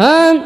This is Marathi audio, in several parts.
हं?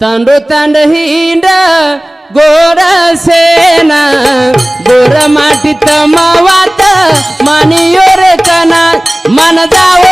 तांडो तांड हिंड गोर सेना गोर माटीत मवात मानियो रे कना मन जावो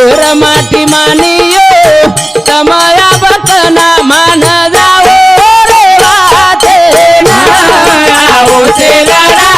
गोर माटी मानियो तमया बकना मान जाओ रे वाटे ना आओ से लड़ा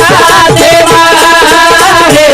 साथे मारे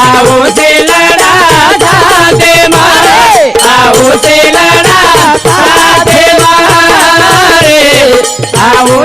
आओ से लड़ा साथे मारे आओ से लड़ा साथे मारे आओ